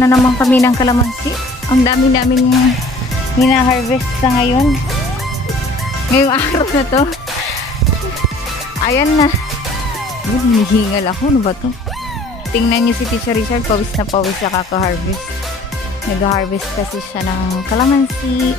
na naman kami ng kalamansi. Ang dami-daming hina-harvest sa ngayon. Ngayong araw na to. Ayan na. Oh, hinihingal ako. Ano ba to? Tingnan niyo si Teacher Richard. Pawis na pawis sa kaka-harvest. Nag-harvest kasi siya ng kalamansi.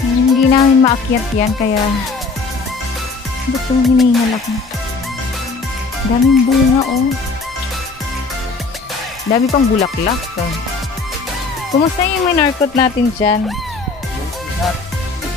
Hindi namin maakyat yan. Kaya ba't yung hinihingal ako? Daming bunga oh. Dami pang bulaklak. Oh. Kumusta yung may narcot natin dyan?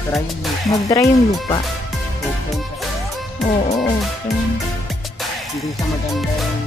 Try mo. Mag-dry yung lupa. Open. Oo, okay. Hindi sa maganda yung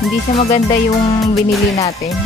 Hindi siya maganda yung binili natin.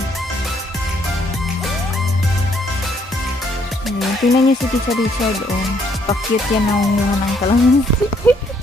Ayun, tingnan niyo si Teacher Richard, oh. Pa-cute yan umuha ng kalamansi.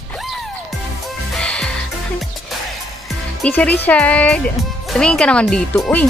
Teacher Richard! Tumingin ka naman dito. Uy!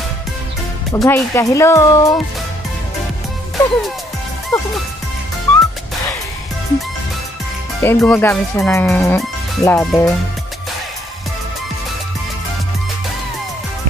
Mag-hi ka. Hello! Yan, gumagamit siya ng ladder.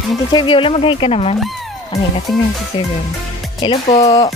Ang Teacher Viola, mag-hi ka naman. Okay, natingnan si Sir Viola. Hello po.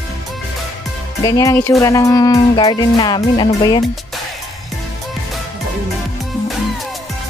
Ganyan ang itsura ng garden namin. Ano ba yan?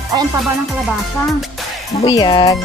Ay, ang taba ng kalabasa. Buyag.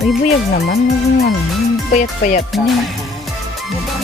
Ay, buyag naman. Ano, payat-payat na yan. Ito.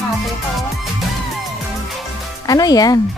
Ano yan?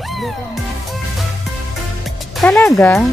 Talaga?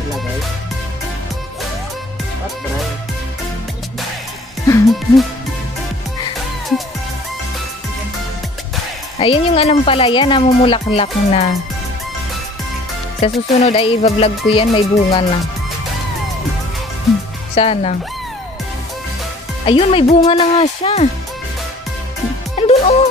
Ayun yung anong palaya, namumulaklak na. Sa susunod ay i-vlog ko yan, may bunga na. Sana. Ayun, may bunga na nga siya. Andun, oh.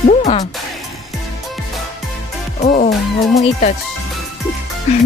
Bunga. Oo, huwag mong i-touch.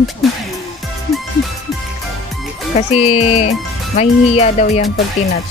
Kasi mahihiya daw yan pag tinouch.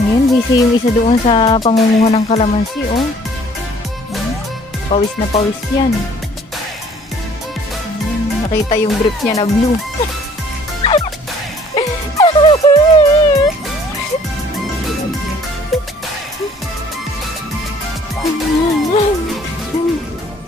Ayan, busy yung isa doon sa pangunguha ng kalamansi, oh. Pawis na pawis yan. Nakita yung brief niya na blue.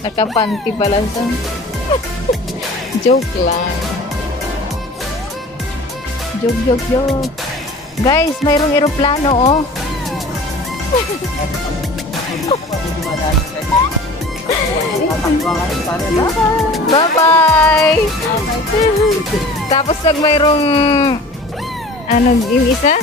Nakapanty pala siya. joke lang. Joke, joke, joke. Guys, mayroong eroplano, oh. Bye-bye! Tapos pag mayroong ano, yung isa?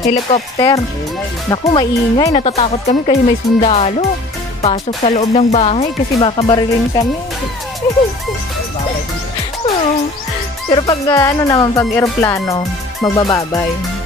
Helicopter. Naku, maingay. Natatakot kami kasi may sundalo. Pasok sa loob ng bahay kasi baka barilin kami. Oo. Pero pag ano naman, pag eroplano, magbababay.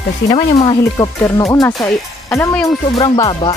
Kasi naman yung mga helicopter noon nasa, alam mo yung sobrang baba.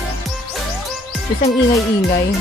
Tapos ang ingay-ingay.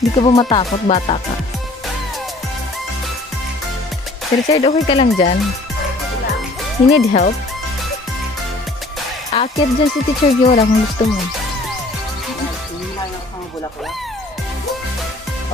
Hindi ka ba matakot, bata ka? Sir Richard, okay ka lang dyan? You need help? Aakyat dyan si Teacher Viola kung gusto mo.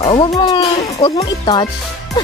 Oh, wag mong, wag mong i-touch.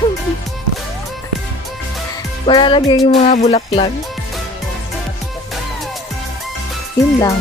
Para lagi yung mga bulaklak. Yun lang.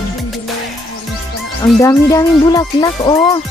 Ang dami-daming bulaklak, oh.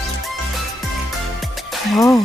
Wow.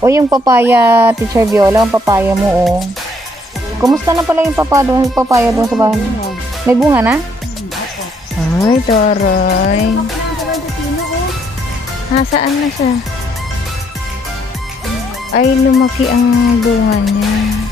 O yung papaya, Teacher Viola, ang papaya mo, oh. Kumusta na pala yung papa doon, yung papaya doon sa bahay? May bunga na? Ay, taray. Ha, saan na siya? Ay, lumaki ang bunga niya.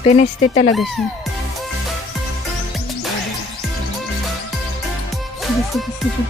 Pineste talaga siya. Sige, sige, sige.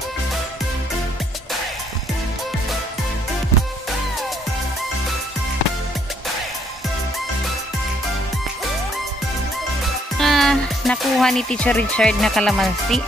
Ah, nakuha ni Teacher Richard na kalamansi.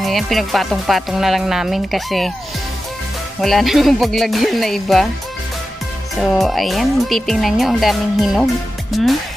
Ayan, pinagpatong-patong na lang namin kasi wala namang paglagyan na iba. So, ayan, titingnan nyo, ang daming hinog. Hmm?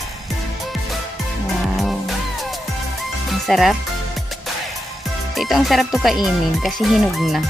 Sarap. Ito ang sarap to kainin kasi hinog na.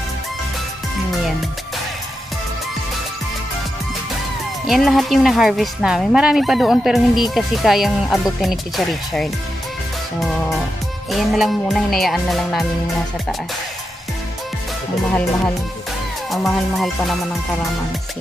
Ayan. Yan lahat yung na-harvest namin. Marami pa doon pero hindi kasi kayang abutin ni Teacher Richard. So, ayan na lang muna. Hinayaan na lang namin yung nasa taas. Ang mahal-mahal. Ang mahal-mahal pa naman ng kalamansi.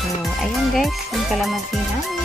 So, ayan guys. Ang kalamansi namin.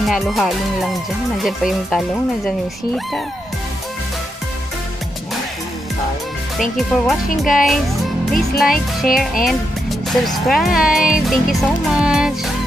Hinalo-halong lang dyan. Nandyan pa yung talong. Nandyan yung sita. Thank you for watching guys. Please like, share, and subscribe. Thank you so much.